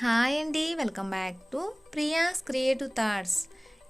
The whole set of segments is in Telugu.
హాయ్ అండి welcome back to Priya's creative thoughts.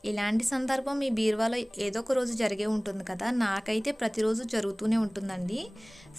ఇలాంటి సందర్భం మీ బీరువాలో ఏదో ఒక రోజు జరిగే ఉంటుంది కదా నాకైతే ప్రతిరోజు జరుగుతూనే ఉంటుందండి.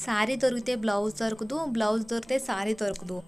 శారీ దొరికితే బ్లౌజ్ దొరకదు బ్లౌజ్ దొరికితే శారీ దొరకదు.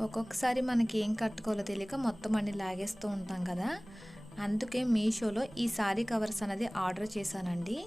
ఒక్కొక్కసారి మనకి ఏం కట్టుకోవాలో తెలియక మొత్తం అన్ని లాగేస్తూ ఉంటాం కదా. అందుకే మీషోలో ఈ శారీ కవర్స్ అనేది ఆర్డర్ చేశానండి.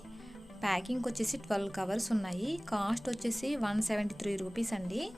ప్యాకింగ్ వచ్చేసి ట్వెల్వ్ కవర్స్ ఉన్నాయి. కాస్ట్ వచ్చేసి వన్ సెవెంటీ త్రీ రూపీస్ అండి.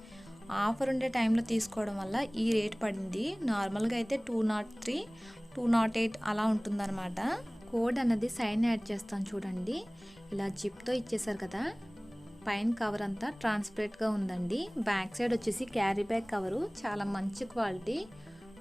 ఆఫర్ ఉండే టైంలో తీసుకోవడం వల్ల ఈ రేట్ పడింది. నార్మల్గా అయితే two nought three two nought eight అలా ఉంటుందన్నమాట. కోడ్ అన్నది సైన్ యాడ్ చేస్తాను చూడండి. ఇలా జిప్తో ఇచ్చేసారు కదా. పైన కవర్ అంతా ట్రాన్స్పరెంట్గా ఉందండి. బ్యాక్ సైడ్ వచ్చేసి క్యారీ బ్యాగ్ కవరు. చాలా మంచి క్వాలిటీ.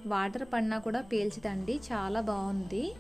వాటర్ పడినా కూడా పీల్చదండి. చాలా బాగుంది.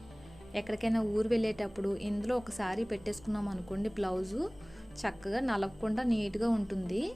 ఎక్కడికైనా ఊరు వెళ్ళేటప్పుడు ఇందులో ఒకసారి పెట్టేసుకున్నాం అనుకోండి బ్లౌజు చక్కగా నలపకుండా నీట్గా ఉంటుంది.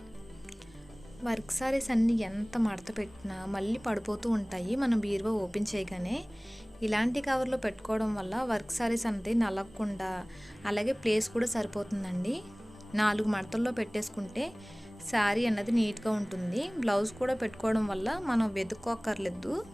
వర్క్ సారీస్ అన్నీ ఎంత మడత పెట్టినా మళ్ళీ పడిపోతూ ఉంటాయి. మనం బీరువా ఓపెన్ చేయగానే ఇలాంటి కవర్లో పెట్టుకోవడం వల్ల వర్క్ సారీస్ అనేది నలగకుండా అలాగే ప్లేస్ కూడా సరిపోతుందండి. నాలుగు మడతల్లో పెట్టేసుకుంటే శారీ అన్నది నీట్గా ఉంటుంది. బ్లౌజ్ కూడా పెట్టుకోవడం వల్ల మనం వెతుక్కోక్కర్లేదు.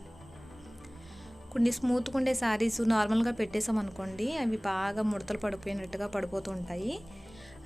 కొన్ని స్మూత్గా ఉండే శారీస్ నార్మల్గా పెట్టేసామనుకోండి అవి బాగా ముడతలు పడిపోయినట్టుగా పడిపోతూ ఉంటాయి.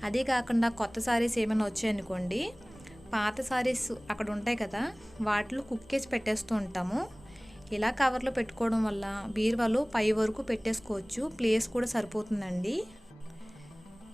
అదే కాకుండా కొత్త శారీస్ ఏమైనా వచ్చాయనుకోండి పాత సారీస్ అక్కడ ఉంటాయి కదా వాటిలో కుక్కేసి పెట్టేస్తూ ఉంటాము. ఇలా కవర్లో పెట్టుకోవడం వల్ల బీరువాలో పై వరకు పెట్టేసుకోవచ్చు ప్లేస్ కూడా సరిపోతుందండి.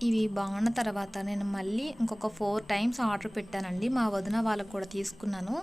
ఇవి బాగున్న తర్వాత నేను మళ్ళీ ఇంకొక ఫోర్ టైమ్స్ ఆర్డర్ పెట్టానండి మా వదిన వాళ్ళకు కూడా తీసుకున్నాను.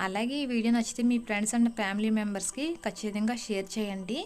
అలాగే ఈ వీడియో నచ్చితే మీ ఫ్రెండ్స్ అండ్ ఫ్యామిలీ మెంబర్స్కి ఖచ్చితంగా షేర్ చేయండి.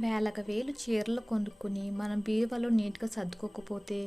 వేలకు వేలు చీరలు కొనుక్కుని మనం బీరువాలో నీట్గా సర్దుకోకపోతే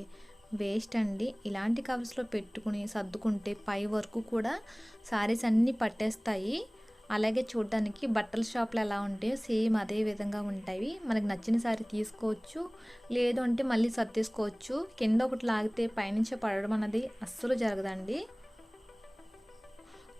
వేస్ట్ అండి. ఇలాంటి కవర్స్లో పెట్టుకుని సర్దుకుంటే పై వరకు కూడా సారీస్ అన్నీ పట్టేస్తాయి. అలాగే చూడడానికి బట్టల షాప్లో ఎలా ఉంటాయో సేమ్ అదే విధంగా ఉంటాయి. మనకు నచ్చిన సారీ తీసుకోవచ్చు. లేదు అంటే మళ్ళీ సర్దేసుకోవచ్చు. కింద ఒకటి లాగితే పైనుంచి పడడం అన్నది అస్సలు జరగదండి.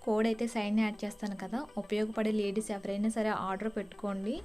కోడ్ అయితే సైన్ యాడ్ చేస్తాను కదా. ఉపయోగపడే లేడీస్ ఎవరైనా సరే ఆర్డర్ పెట్టుకోండి.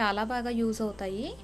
చాలా బాగా యూజ్ అవుతాయి.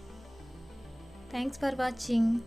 Thanks for watching.